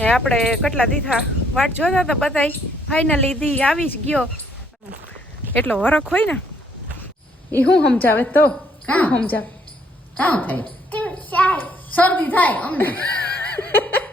ને આપણે કેટલા દીધા? વાટ જોતા હતા બધાય ફાઇનલી દી આવી જ ગયો. એટલો વરખ હોય ને? એ હું સમજાવે તો? કાં? સમજાવે? કામ થાય? શરદી થાય અમને.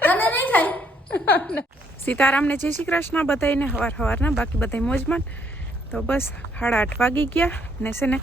તને નહીં થાય? સીતારામને જય શ્રી કૃષ્ણ બધાને હવાર હવારના બાકી બધા મોજમાં તો બસ સાડા આઠ વાગી ગયા ને છે ને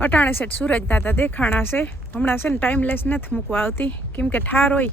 અટાણે સેટ સૂરજ દાદા દેખાણા છે. હમણાં છે ને ટાઈમલેસ નથી મૂકવા આવતી. કેમ કે ઠાર હોય.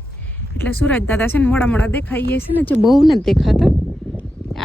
એટલે સૂરજ દાદા છે ને મોડા મોડા દેખાઈ જાય છે ને, જે બહુ નથી દેખાતા.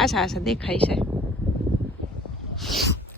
આશા આશા દેખાય છે.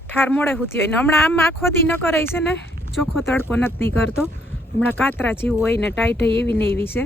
ઠાર મોડે હોતી હોય ને, હમણાં આમ આખો દી ન કરે છે ને, ચોખ્ખો તડકો નથી કરતો હમણાં કાતરા જેવું હોય ને ટાઈટ એવી ને એવી છે.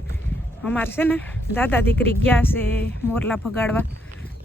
અમારે છે ને, દાદા દીકરી ગયા છે મોરલા ભગાડવા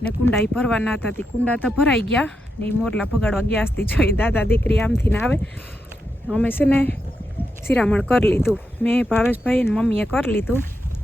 ને કુંડા ભરવાના હતા, તે કુંડા તો ભરાઈ ગયા ને એ મોરલા ભગાડવા ગયા હતી જોઈ દાદા દીકરી આમથી ને આવે. અમે છે ને શિરામણ કરી લીધું. મેં ભાવેશભાઈ ને મમ્મીએ કરી લીધું.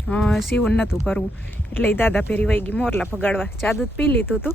અ, સીવું નહોતું કરવું. એટલે એ દાદા ફેરી વહી ગઈ મોરલા ભગાડવા. ચા દૂધ પી લીધું હતું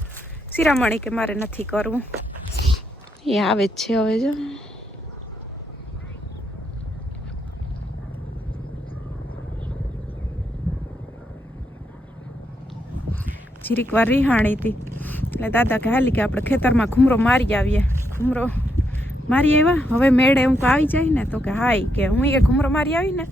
શિરામણી કે મારે નથી કરવું. એ આવે જ છે હવે જો. જીરીક વાર રિહાણી હતી. એટલે દાદા કે હાલી કે આપણે ખેતરમાં ઘૂમરો મારી આવીએ. ઘૂમરો મારી આવ્યા હવે મેળે હું આવી જાય ને તો કે હાય કે હું એ ઘૂમરો મારી આવી ને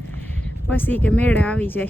પછી કે મેળે આવી જાય.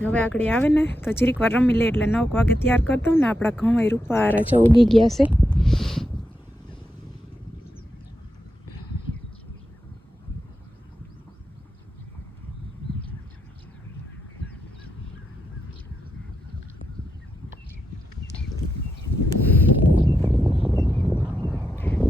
હવે આગળ આવે ને, તો જીરીક વાર રમી લે એટલે નવ વાગે તૈયાર કરતો ને આપણા ઘઉં રૂપારા છે ઉગી ગયા છે.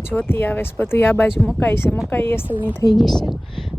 જોતી આવે છે બધું આ બાજુ મકાઈ છે મકાઈ અસલની થઈ ગઈ છે.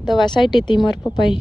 દવા સાઈટી હતી મારા પપ્પાએ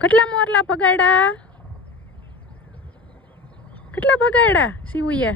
કેટલા મોરલા ભગાડ્યા કેટલા ભગાડ્યા શિવુએ?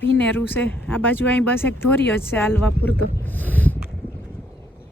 ભીનેરું છે. આ બાજુ અહીં બસ એક ધોરિયો જ છે હાલવા પૂરતો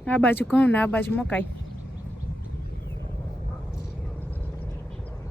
આ બાજુ ઘઉં ને આ બાજુ મકાઈ.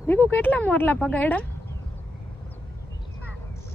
દીકુ કેટલા મોરલા પગાડ્યા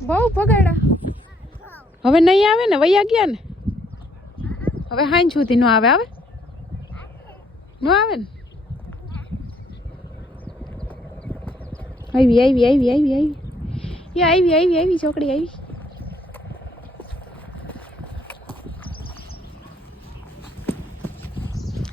બહુ પગાડ્યા હવે નહીં આવે ને, વૈયા ગયા ને? હવે હાઈન સુધી નો આવે આવે? નો આવે ને? આવી આવી આવી આવી આવી. એ આવી આવી આવી ચોકડી આવી.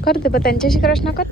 કર દે બધાને. જય શ્રી કૃષ્ણ કર.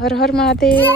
હર હર મહાદેવ.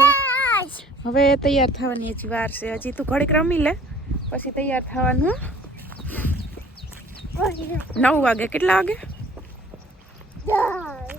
હવે તૈયાર થવાની હજી વાર છે. હજી તું ઘડીક રમી લે. પછી તૈયાર થવાનું. નવ વાગે. કેટલા વાગે?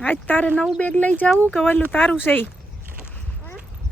આજ તારે નવું બેગ લઈ જાવું કે ઓલું તારું છે ઈ?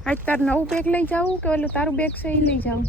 આજ તારે નવું બેગ લઈ જાવું કે ઓલું તારું બેગ છે એ લઈ જવું?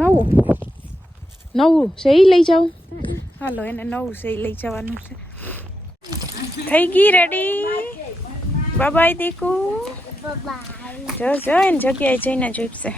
નવું. નવું? છે એ લઈ જવું? હાલો એને નવું છે એ લઈ જવાનું છે. થઈ ગઈ રેડી બાબાઈ દીકુ. જો જો એની જગ્યાએ જઈને જોઈશે.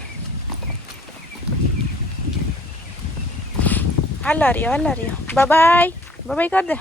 હાલો રહ્યો હાલો રહ્યો. બાબાઈ બાબાઈ કર દે.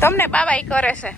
તમને બાબાઈ કરે છે.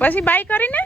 પછી બાય કરીને?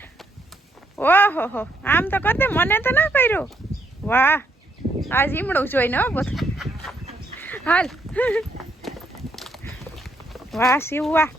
ઓહો હો આમ તો કર દે મને તો ના કર્યું. વાહ આ જીમડું જોઈને હો બધું. હાલ. વાહ શિવ વાહ.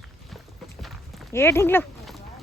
એ ઢીંગલો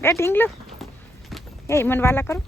એ ઢીંગલો. એ મન વાલા કરું.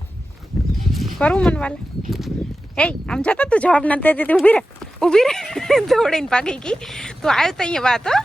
કરું મન વાલા. એ આમ જતા તું જવાબ નથી દેતી ઊભી રહે ઊભી રહે દોડીને ભાગી ગઈ. તું આવ્યો તો અહીંયા વાત હો.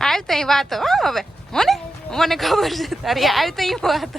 આવ્યો તો અહીં વાત હો હવે હો ને મને? ખબર છે તારી આવ્યો તો અહીં વાત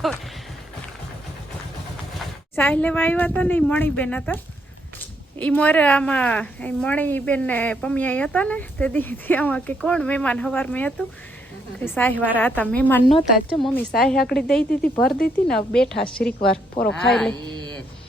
સાહેબ લેવા આવ્યા હતા ને એ મણીબેન હતા. એ મોરે આમાં એ મણીબેન ને પમિયા હતા ને તે દીધી આમાં કે કોણ મહેમાન હવારમાં હતું? કે સાહેબ વાળા હતા મહેમાન નહોતા મમ્મી સાહેબ આકડી દઈ દીધી ભર દીધી ને બેઠા શ્રીક વાર પોરો ખાઈ લે. હા, એ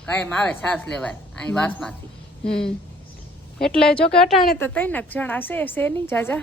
કાયમ આવે છાસ લેવાય અહીં વાસમાંથી. હમ. એટલે જો કે અટાણે તો તૈનક જણા છે છે નહીં જાજા?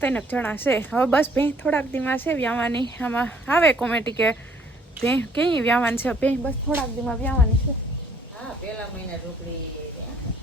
તૈનક જણા છે. હવે બસ ભેં થોડાક દીમાં છે વ્યાવાની. આમાં આવે કોમેટી કે ભેં કઈ વ્યાવાની છે? ભેં બસ થોડાક દીમાં વ્યાવાની છે. હા પેલા મહિના ઢોકળી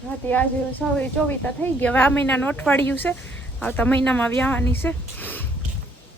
હા તે આજે સવે ચોવીતા થઈ ગયા. હવે આ મહિનાનું અઠવાડિયું છે. આવતા મહિનામાં વ્યાવાની છે.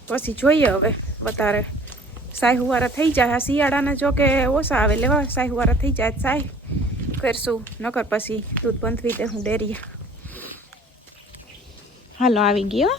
પછી જોઈએ હવે વધારે. સાયહુવારા થઈ જાય. આ શિયાળાના જો કે ઓછા આવે, લેવા સાયહુવારા થઈ જાય સાય કરશું. નકર પછી દૂધ બંધવી દે, હું ડેરી. હાલો, આવી ગયો.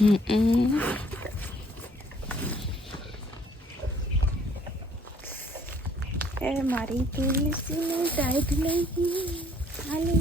હમ. મારી તુલસીને લઈ ગઈ હાલે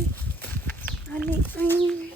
હાલે, અહીં.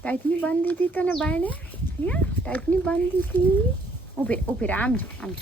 ટાઈટની બાંધી હતી તને બાયણે? અહીંયા ટાઈટની બાંધી હતી ઊભી ઊભી આમ જ આમ જ.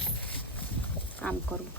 કામ કરવું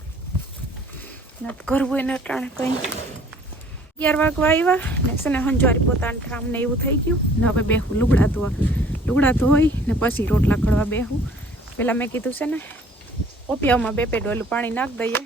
નથી કરવું એને અટાણે કંઈ. અગિયાર વાગવા આવ્યા ને છે ને હંજવારી પોતાના ઠામ ને એવું થઈ ગયું. ને હવે બેહું લુગડા ધોવા લુગડા ધોઈ ને પછી રોટલા ખડવા બેહું. પહેલાં મેં કીધું છે ને, ઓપિયામાં બે પેડ ડોલું પાણી નાખી દઈએ.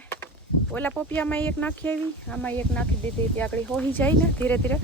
ઓલા પોપિયામાં એક નાખી આવી. આમાં એક નાખી દીધી ત્યાં આગળ હોઈ જાય ને ધીરે ધીરે.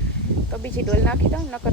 તો બીજી ડોલ નાખી દઉં, નકર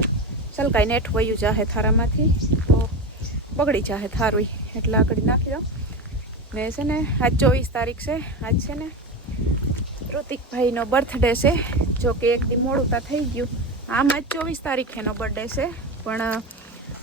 સલકાઈ નેઠ વયું જાહે થારામાંથી. તો બગડી જાહે થારું એટલે આગળ નાખી દઉં. ને છે ને, આજ ચોવીસ તારીખ છે. આજ છે ને ઋતિકભાઈનો બર્થડે છે. જો કે એક દી મોડું તા થઈ ગયું. આમ આજ ચોવીસ તારીખેનો બર્થડે છે. પણ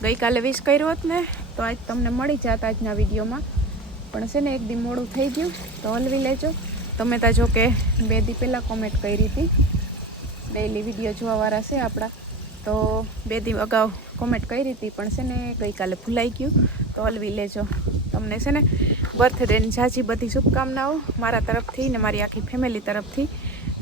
ગઈકાલે વિશ કર્યો હોત ને, તો આજ તમને મળી જાત આજના વિડીયોમાં. પણ છે ને, એક દી મોડું થઈ ગયું. તો હલવી લેજો. તમે તા જો કે બે દી પહેલાં કોમેન્ટ કરી હતી. ડેઈલી વીડિયો જોવાવાળા છે આપણા. તો બે દી અગાઉ કોમેન્ટ કરી હતી, પણ છે ને ગઈકાલે ભૂલાઈ ગયું. તો હલવી લેજો. તમને છે ને બર્થડેની ઝાઝી બધી શુભકામનાઓ મારા તરફથી ને મારી આખી ફેમિલી તરફથી.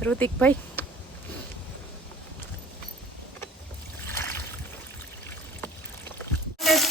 ઋતિકભાઈ.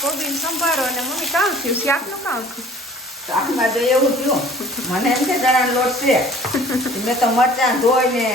કોબીન સંભારો અને મમ્મી કામ થયું શાકનું કામ થયું શાકમાં તો એવું થયું. મને એમ કે ચણાનો લોટ છે. મેં તો મરચાં ધોઈને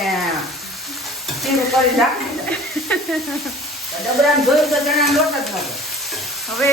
ચીરું કરી નાખી. ડબરામાં ધોયું તો ચણાનો લોટ જ મળે. હવે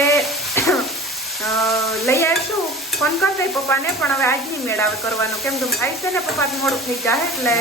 લઈ આવીશું. ફોન કરી દઈ પપ્પાને પણ હવે આજ નહીં મેળ આવે કરવાનો. કેમ કે આવી છે ને પપ્પા મોડું થઈ જાય એટલે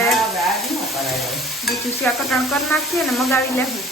બીજું શિયા કટણ કરી નાખીએ ને મગાવી લેવું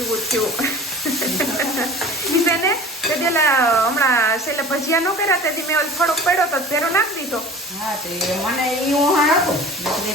એવું થયું. બેને તે પેલા હમણાં છેલ્લે ભજીયા ન કર્યા તેથી મેં થોડોક પડ્યો તો ફેરો નાખી દીધો. હા તે મને ઈ ઉહાણ હતો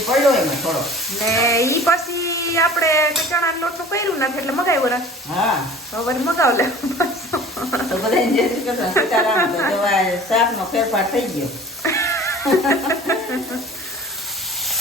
પડ્યો એમાં થોડો. ને ઈ પછી આપણે ચણાનો લોટનું કર્યું નથી એટલે મગાવ્યો હા. હવે મગાવ લે. તો બધા જય શ્રી કૃષ્ણ સીતારામ તો જવાય શાકનો ફેરફાર થઈ ગયો.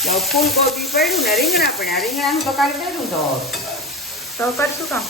ફૂલ ફૂલકોબી પડ્યું ને રીંગણા પડ્યા રીંગણાનું તો કાલે કર્યું તો. તો કરશું કામ.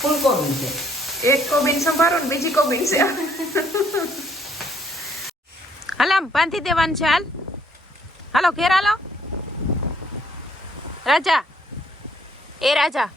ફૂલકોબી છે. એક કોબીન સંભારો ને બીજી કોબીન છે. હાલ આમ બાંધી દેવાનું છે હાલ. હાલો ઘેર હાલો. રાજા. એ રાજા.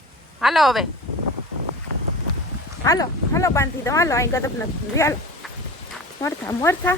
હાલો હવે. હાલો હાલો બાંધી દો. હાલો અહીં ગદપ નથી હાલો. મરથા મરથા.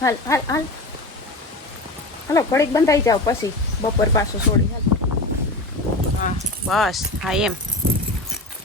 હાલ હાલ હાલ. હાલો ઘડીક બંધાઈ જાઓ પછી. બપોર પાછું છોડી. હાલ. બસ, હા એમ.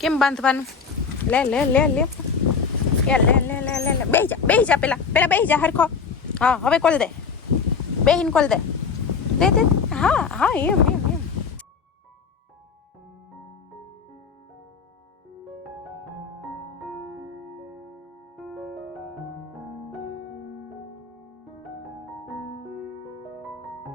કેમ બાંધવાનું? લે લે લે લે. લે લે લે લે લે લે. બેહી જા બેહી જા પેલા. પેલા બેહી જા, હરખો. હા, હવે કોલ દે. બેહીન કોલ દે. દે દે. હા હા એમ.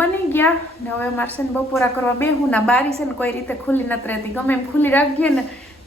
બની ગયા ને હવે મારે છે ને બપોરા કરવા બેહું ના બારી છે ને કોઈ રીતે ખુલ્લી નથી રહેતી. ગમે એમ ખુલ્લી રાખીએ ને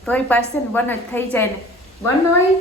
તોય પાસે ને બનો જ થઈ જાય ને. બન હોય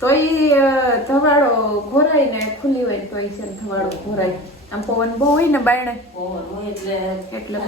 તોય ધવાડો ઘોરાય ને ખુલ્લી હોય ને તોય છે ને ધવાડો ઘોરાય. આમ પવન બહુ હોય ને બાયણે. એટલે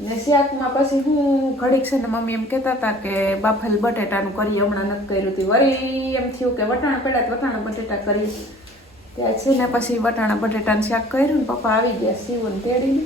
ને શાકમાં પછી હું ઘડીક છે ને મમ્મી એમ કહેતા હતા કે બાફેલ બટેટાનું કરી હમણાં નથી કર્યું હતું વળી એમ થયું કે વટાણા પડ્યા તો વટાણા બટેટા કરી ત્યાં છે ને પછી બટાણા બટેટાનું શાક કર્યું ને પપ્પા આવી ગયા સીવું તેડીને.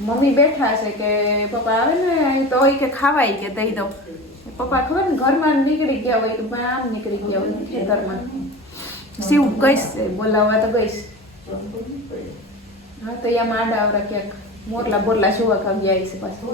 મમ્મી બેઠા છે કે પપ્પા આવે ને તો હોય કે ખાવાય કે દઈ દઉં. પપ્પા ખબર ને ઘરમાં નીકળી ગયા હોય કે આમ નીકળી ગયા હોય ખેતરમાં. સીવ ગઈશ બોલાવવા તો ગઈશ. હા તો અહીંયા માંડા આવરા ક્યાંક મોરલા બોરલા જોવા ખાવી આવી છે પાછું. તો.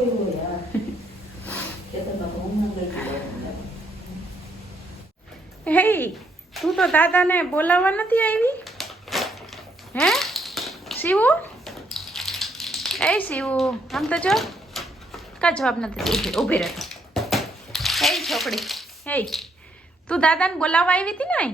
હે તું તો દાદાને બોલાવવા નથી આવી? હે? શિવુ? એ શિવુ, આમ તો જો. કા જવાબ નથી ઊભી ઊભી રહે. હે છોકરી હે તું દાદાને બોલાવવા આવી હતી ને?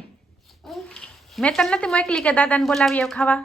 મેં તને નથી મોકલી કે દાદાને બોલાવી આવ ખાવા.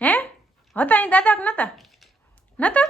હે? હતા અહીં દાદા નતા? નતા?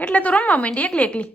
એટલે તું રમવા માંડી, એકલી એકલી.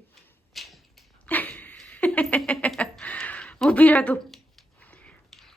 ઊભી રહે તું.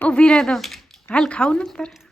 ઊભી રહે તો. હાલ ખાવું નથી તારે?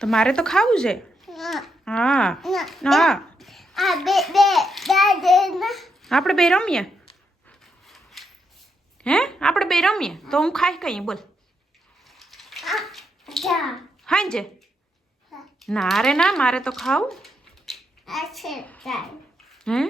તો મારે તો ખાવું છે? હા. હા. આપણે બે રમીએ? હે? આપણે બે રમીએ? તો હું ખાઈ કઈ બોલ. હાંજે? ના રે ના મારે તો ખાવું. હે?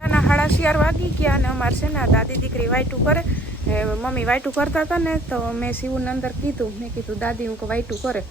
ના સાડા ચાર વાગી ગયા અને અમારે છે ને દાદી દીકરી વાઈટ કરે એ મમ્મી વાયટું કરતા હતા ને, તો મેં શિવને અંદર કીધું, મેં કીધું, દાદી, હું વાયટું કરે.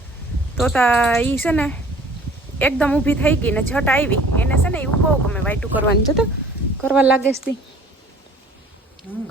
તો તા ઈ છે ને એકદમ ઊભી થઈ ગઈ ને ઝટ આવી. એને છે ને એવું બહુ ગમે વાયટું કરવાની જતો કરવા લાગેશ તી.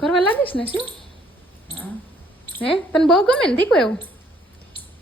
કરવા લાગીશ ને શું હા? હે તને બહુ ગમે ને દીકું એવું?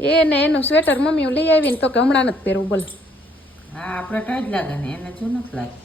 એ ને એનું સ્વેટર મમ્મી લઈ આવીને તો કે હમણાં નથી પહેરવું બોલ હા, આપણે ટાઈટ લાગે ને, એને જો નથી લાગે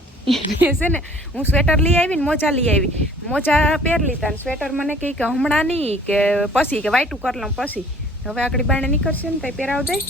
છે ને, હું સ્વેટર લઈ આવી ને મોજા લઈ આવી. મોજા પહેર લીધા ને સ્વેટર મને કહે કે હમણાં નહીં, કે પછી, કે વાઈટું કરી લઉં પછી હવે આગળ બાણે નીકળશે ને ત્યાં પહેરાવ દઈ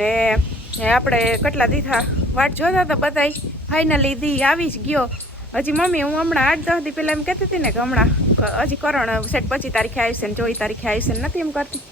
ને આપણે કેટલા દીધા? વાટ જોતા હતા બધાય. ફાઇનલી દી આવી જ ગયો. હજી મમ્મી, હું હમણાં આઠ દસ દી પહેલાં એમ કહેતી હતી ને કે હમણાં હજી કરણ સેટ પચીસ તારીખે આવશે ને ચોવીસ તારીખે આવશે ને નથી એમ કરતી.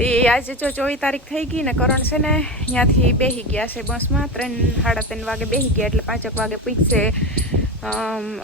તે આજે જો ચોવીસ તારીખ થઈ ગઈ ને કરણ છે ને ત્યાંથી બેસી ગયા છે બસમાં. ત્રણ, સાડા ત્રણ વાગે બેસી ગયા એટલે પાંચેક વાગે પૂછશે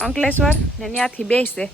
અંકલેશ્વર ને ત્યાંથી બેસશે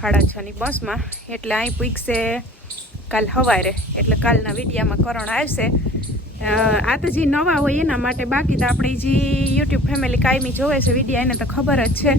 સાડા છની બસમાં. એટલે અહીં પૂછશે, કાલ સવારે. એટલે કાલના વિડીયામાં કરણ આવશે. આ તો જે નવા હોય એના માટે બાકી તો આપણે જે યુટ્યુબ ફેમિલી કાયમી જોવે છે વિડીયા, એને તો ખબર જ છે.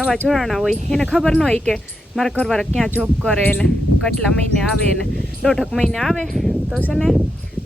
નવા જોડાણા હોય, એને ખબર ન હોય કે મારા ઘરવાળા ક્યાં જોબ કરે ને કેટલા મહિને આવે ને દોઢક મહિને આવે, તો છે ને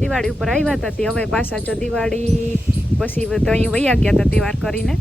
દિવાળી ઉપર આવ્યા હતા તે હવે પાછા જો દિવાળી પછી તો અહીં વૈયા ગયા હતા તહેવાર કરીને.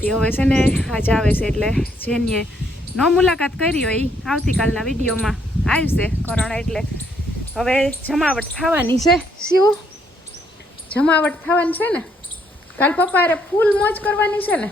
તે હવે છે ને આજે આવે છે એટલે જેને ન મુલાકાત કરી હોય આવતીકાલના વિડીયોમાં આવશે કરણ એટલે. હવે જમાવટ થવાની છે શું જમાવટ થવાની છે ને? કાલ પપ્પા અરે ફૂલ મોજ કરવાની છે ને?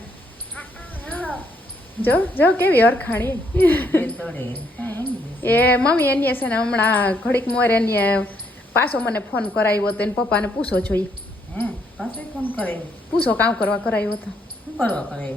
જો જો કેવી અરખાણી એ મમ્મી એની છે ને હમણાં ઘડીક મોર એની પાછો મને ફોન કરાવ્યો તો એને પપ્પાને પૂછો જોઈએ એ ફોન પૂછો કામ કરવા કરાવ્યો હતો. શું કરવા કરે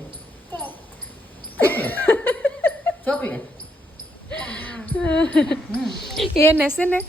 એને છે ને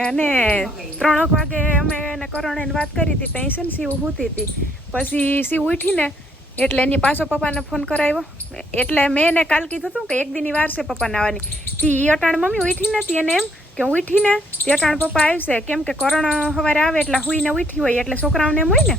અને ત્રણક વાગે અમે એને કરણ વાત કરી હતી ત્યાં છે ને શિવ સૂતી હતી. પછી શિવ ઉઠીને એટલે એની પાછો પપ્પાને ફોન કરાવ્યો એટલે મેં એને કાલ કીધું હતું કે એક દીની વાર છે પપ્પાને આવવાની તી એ અટાણ મમ્મી ઉઠી નથી એને એમ કે હું ઉઠીને તે અટાણ પપ્પા આવશે. કેમ કે કરણ સવારે આવે એટલે હુઈને ઉઠી હોય, એટલે છોકરાઓને એમ હોય ને,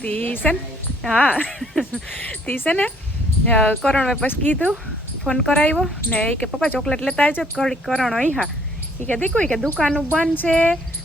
તી છે ને, હા, તી છે ને કરણ પછી કીધું, ફોન કરાવ્યો ને એ કે પપ્પા ચોકલેટ લેતા આવજો, ઘડીક કરણ અહીં હા. એ કે દીકું કે દુકાનું બંધ છે,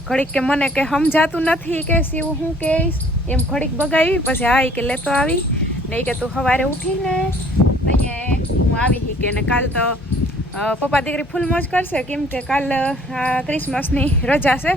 ઘડીક કે મને કે સમજાતું નથી કે શિવ હું કહીશ. એમ ઘડીક બગાવી પછી હા એ કે લેતો આવી ને એ કે તું સવારે ઉઠીને હું આવી હી કે ને કાલ તો પપ્પા દીકરી ફૂલ મોજ કરશે. કેમ કે કાલ ક્રિસમસની રજા છે.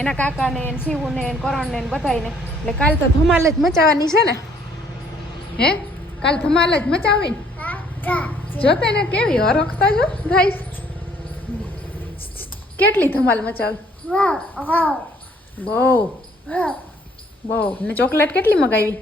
એના કાકાને એને શિવુને એને કરણને ને બધાને એટલે કાલ તો ધમાલ જ મચાવવાની છે ને? હે? કાલ ધમાલ જ મચાવી જોતે ને કેવી હરખતા જો ગાઈસ કેટલી ધમાલ મચાવી? બહુ. બહુ. ને ચોકલેટ કેટલી મગાવી?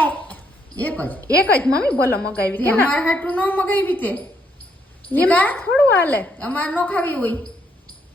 એક. જ. એક જ મમ્મી બોલો મગાવી કે ના? અમારે હાટું ન મગાવી તે. એમ થોડું હાલે. અમારે ન ખાવી હોય.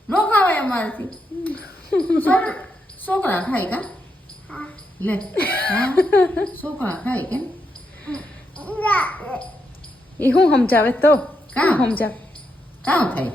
ન ખાવાય અમારથી. છોકરા ખાય કા? લે. છોકરા ખાય કે એ હું સમજાવે તો? કાં? સમજાવે? કામ થાય?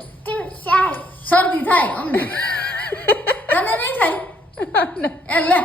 શરદી થાય અમને. તને નહીં થાય? એ લે.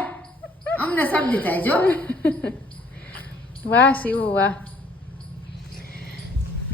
અમને શરદી થાય જો. વાહ શિવ વાહ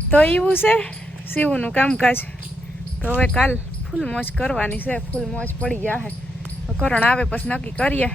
તો એવું છે શિવનું કામકાજ તો હવે કાલ ફૂલ મોજ કરવાની છે ફૂલ મોજ પડી ગયા હે કરણ આવે પછી નક્કી કરીએ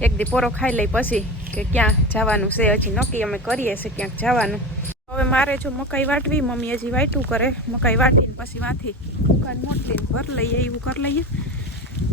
એક દી પોરો ખાઈ લઈ પછી કે ક્યાં જવાનું છે હજી નક્કી અમે કરીએ છીએ ક્યાંક જવાનું હવે મારે જો મકાઈ વાટવી મમ્મી હજી વાટું કરે મકાઈ વાટીને પછી વાંથી દુકાન મોટલીને ભર લઈએ એવું કરી લઈએ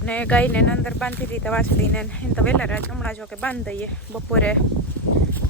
ને ગાયને અંદર બાંધી દીધા વાછડીને એને તો વહેલા રાજ હમણાં જો કે બાંધી દઈએ બપોરે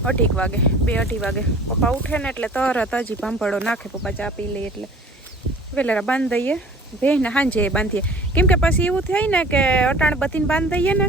અઢીક વાગે, બે અઢી વાગે. પપ્પા ઉઠે ને એટલે તરત હજી ભાંભળો નાખે, પપ્પા ચા પી લઈએ એટલે. વેલેરા બાંધી દઈએ ભેંને સાંજે બાંધીએ. કેમ કે પછી એવું થાય ને કે અટાણ બધીને બાંધી દઈએ ને,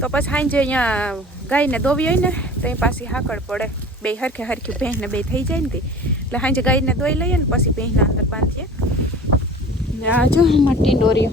તો પછી સાંજે અહીંયા ગાયને દોવી હોય ને, તો એ પાછી હાકડ પડે. બે હરખે હરખી ભેંને બે થઈ જાય ને તે. એટલે સાંજે ગાયને દોઈ લઈએ ને, પછી ભેંના અંદર બાંધીએ. ને આ જો માટી ડોરીઓ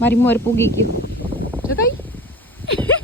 મારી મોર પૂગી ગયું. જો કઈ.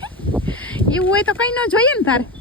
એવું હોય તો કઈ ન જોઈએ ને તારે.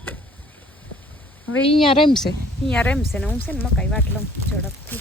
હવે અહીંયા રમશે. અહીંયા રમશે ને હું છે ને મકાઈ વાટ લઉં ઝડપથી.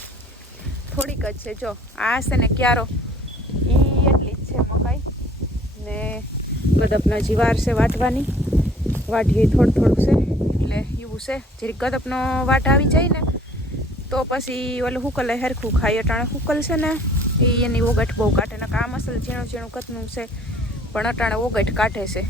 થોડીક જ છે, જો, આ છે ને ક્યારો. એ એટલી જ છે મકાઈ. ને ગદપના જીવાર છે વાટવાની. વાટીએ થોડું થોડું છે, એટલે એવું છે. જરીક ગદપનો વાટ આવી જાય ને, તો પછી ઓલું હુકલે હરખું ખાઈ અટાણે હુકલ છે ને એ એની ઓગઠ બહુ કાઢે. ને કામ અસલ ઝીણું ઝીણું કતનું છે, પણ અટાણે ઓગઠ કાઢે છે.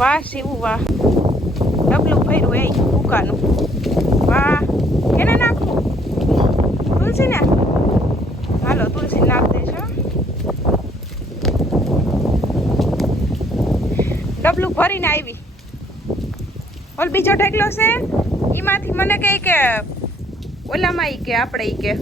વાહ શિવું વાહ ડબલું ભર્યું એ ભૂકાનું વાહ. એને નાખવું? તુલસીને? હાલો તુલસી નાખ દેજો ડબલું ભરીને આવી. ઓલ બીજો ઢેકલો છે? એમાંથી મને કહે કે, ઓલામાં ઈ કે, આપણે ઈ કે.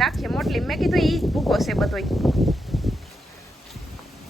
નાખીએ મોટલી. મેં કીધું ઈ ભૂકો છે બધોય.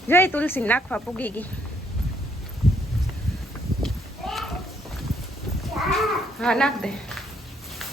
જય તુલસી નાખવા પૂગી ગઈ. હા નાખ દે.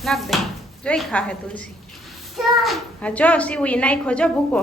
નાખ દે. જોઈ ખા હે તુલસી. હા જો સીવું નાખો જો ભૂકો.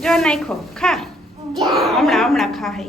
જો નાખો ખા. હમણાં હમણાં ખા હે.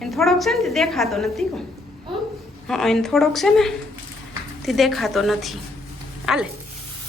એને થોડોક છે ને તે દેખાતો નથી કો હા એને થોડોક છે ને તે દેખાતો નથી. આલે.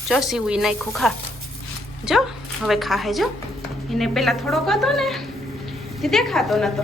જો સીવું નાખો ખા. જો હવે ખા હે જો. એને પેલા થોડોક હતો ને તે દેખાતો નતો.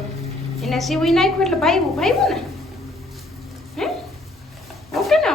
એને સીવું નાખ્યું એટલે ભાઈવું ભાઈવું ને?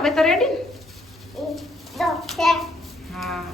હવે તો રેડી ને હા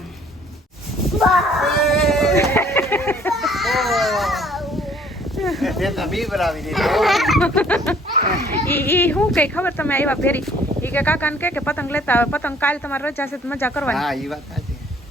કઈ ખબર તમે આવ્યા ફેરી ઈ કે કાકાને કે કે પતંગ લેતા આવે પતંગ કાલ તમારે રજા છે મજા કરવાની.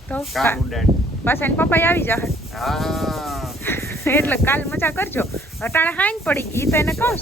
તો એને પપ્પા આવી જા હા. એટલે કાલ મજા કરજો. અટાણે હાઈન પડી ગઈ તો એને કહું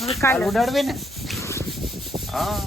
હવે કાલ ઉડાડવે ને? હા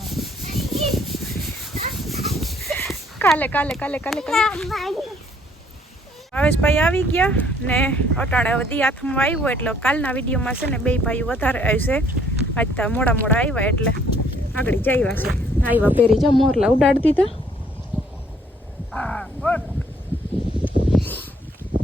કાલે કાલે કાલે કાલે. કાલે ભાવેશભાઈ આવી ગયા ને અટાણે વધી હાથમાં આવ્યો એટલે કાલના વિડીયોમાં છે ને બે ભાઈ વધારે આવશે આજ તો મોડા મોડા આવ્યા એટલે આગળ જઈવા છે. આવ્યા પહેરી જા મોરલા ઉડાડી દીધા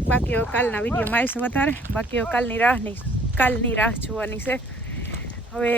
બાકી હવે કાલના વિડીયોમાં આવશે વધારે. બાકી હવે કાલની રાહ નહીં કાલની રાહ જોવાની છે. હવે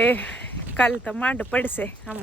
કાલ તો માંડ પડશે. આમ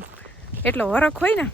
એટલો વરખ હોય ને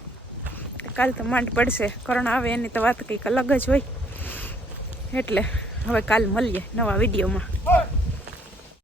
કાલ તો માંડ પડશે. કરણ આવે એની તો વાત કંઈક અલગ જ હોય. એટલે હવે કાલ મળીએ નવા વિડીયોમાં.